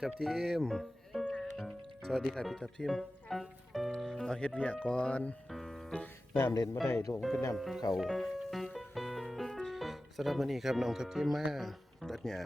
ทับทิมสวัสดีครับพี่ทับทิมเอาเฮ็ดเวียก่อนน้ำเด่นมาได้ลงเป็นน้ำเขาสำหรับวันนี้ครับน้องทับทิมมาตัดหญ้า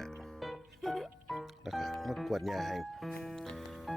แล้วก็มากวดหญ้าให้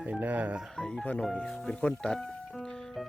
ให้หน้าให้อีพ่อหน่อยเป็นคนตัด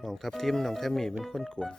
น้องทับทิมน้องแทมมี่เป็นคนกวด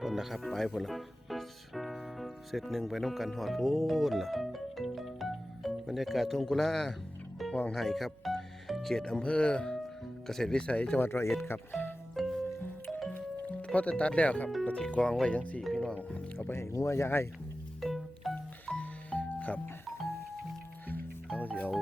คนนะครับไปผลละเสร็จหนึ่งไปน้องกันหอดพูนล่ะบ รรยากาศทุ่งกุลาวางไห้ครับ เขตอำเภอเกษตรวิสัยจังหวัดร้อยเอ็ดครับพอจะตัดแล้วครับก็ที่กองไว้ยังสี่พี่น้องเอาไปให้งัวยายครับเขาจะเอา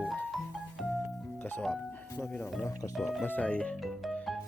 กระสอบเนาะพี่น้องเนาะกระสอบมาใส่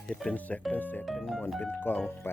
เห็ดเป็นแสกเป็นแสกเป็นหมอนเป็นกองไป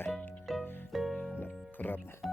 นะครับ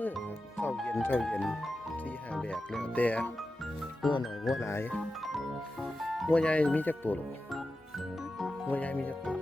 มื่อครับเช้าเย็นเช้าเย็นสี่ห้าแบกแล้วแต่งัวหน่อยงัวหลายงัวใหญ่มีจักตัวหรอกงัวใหญ่มีจักตัว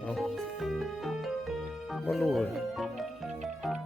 เอาบ่รู้เลย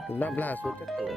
ถึงน้ำล่าสุดจักตัว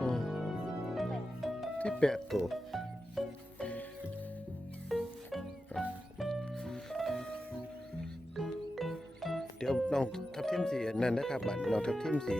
อืมที่แปดตัว น้องทับทิมสีนั่นนะครับบัดน้องทับทิมสี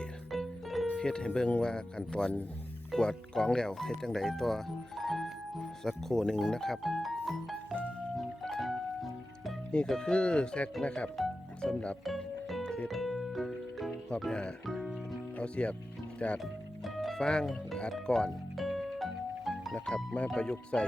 เฮ็ดให้เบิ่งว่าขั้นตอนกวาดกองแล้วเฮ็ดจังไดตัวสักครู่หนึ่งนะครับ นี่ก็คือแซกนะครับสำหรับเฮ็ดขอบหญ้าเอาเสียบจากฟางอัดก่อนนะครับมาประยุกต์ใส่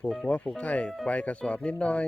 ผูกหัวผูกไทยไฟกระสอบนิดหน่อย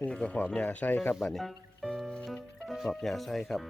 นี่ก็หอมยาไส้ครับบัดนี้ หอมยาไส้ครับ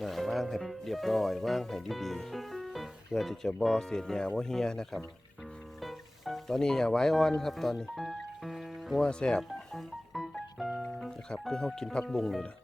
อ่าว่างให้เรียบร้อยว่างให้ดีๆเพื่อที่จะบอเศษยาบ่เฮียนะครับ ตอนนี้ยาไว้อ่อนครับตอนนี้งัวแซ่บนะครับคือเขากินผักบุ้งอยู่นะ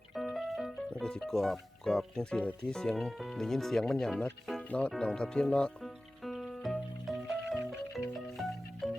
มันก็สิกรอบกรอบจังสี่ที่เสียงได้ยินเสียงมันหย่ำนะเนาะดองทับเทียมเนาะ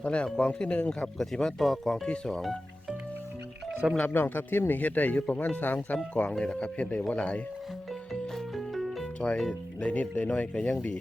ตอนแรกกองที่หนึ่งครับกะทิมาต่อกองที่สอง สำหรับน้องทับทิมนี่เฮ็ดได้อยู่ประมาณสามสามกล่องเลยนะครับเฮ็ดได้บ่หลายช่วยได้นิดได้น้อยก็ยังดี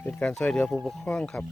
เป็นการช่วยเหลือผู้ปกครองครับ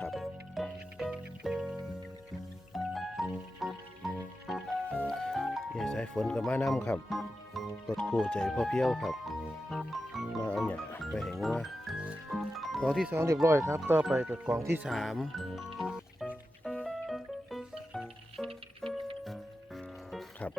ครับยายสายฝนกับมาน้ำครับรถคู่ใจพ่อเพี้ยวครับมาเอาเนี่ย ไปเห็นว่ากองที่สองเรียบร้อยครับ ต่อไปกับกองที่สามครับ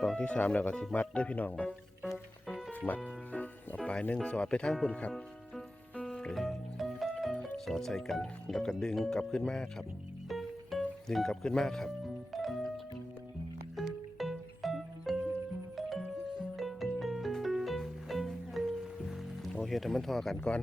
กองที่สามแล้วก็สิมัดด้วยพี่น้องบัดมัดายหนึ่งสอดไปทางคุณครับเออสอดใส่กัน แล้วก็ดึงกลับขึ้นมาครับ ดึงกลับขึ้นมาครับโอเคทำมันทอกันก่อน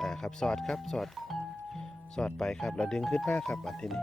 อ่าครับสอดครับสอดสอดไปครับ แล้วดึงขึ้นมาครับอันทีนี้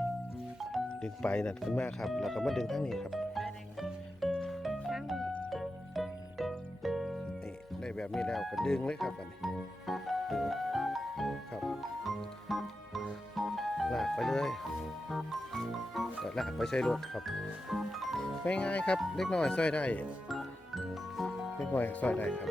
ดึงไปนั่นขึ้นมาครับ แล้วก็มาดึงทางนี้ครับ แบบนี้แล้วก็ดึงเลยครับอันนี้ดึงครับลากไปเลยก็ลากไปใส่รถครับง่ายๆครับเล็กน้อยซอยได้เล็กน้อยซอยได้ครับ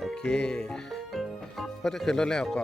โอเคพอจะขึ้นรถแล้วก็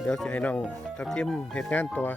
เดี๋ยวจะให้น้องทับทิมเหตุงานตัว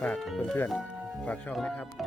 ฝากเพื่อนๆฝากช่องนะครับ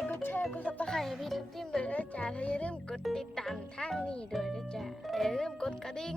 ค์ กดแชร์ กดซับสไครต์ให้พี่ทัพทิมด้วยนะจ๊ะถ้าอย่าลืมกดติดตามทางนี้ด้วยนะจ๊ะอย่าลืมกดกระดิ่ง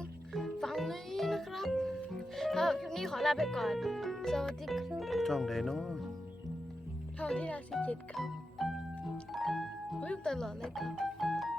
ฟังนี้นะครับสำหรับคลิปนี้ขอลาไปก่อน สวัสดีครับช่องใดเนาะช่องที่ราสิเจ็ดครับลืมตลอดเลยครับ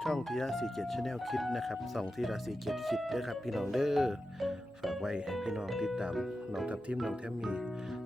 ช่องทีราสีเกียรติชาแนลคิดนะครับส่องทีราสีเกียรติคิดเด้อครับพี่น้องเด้อฝาก ไว้ให้พี่น้องติดตามน้องทับทิมน้องแทมมี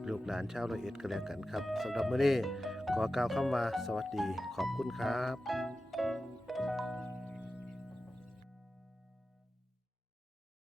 ลูกหลานชาวร้อยเอ็ดกันแล้วกันครับสำหรับมื้อนี้ขอกล่าวคำว่าสวัสดีขอบคุณครับ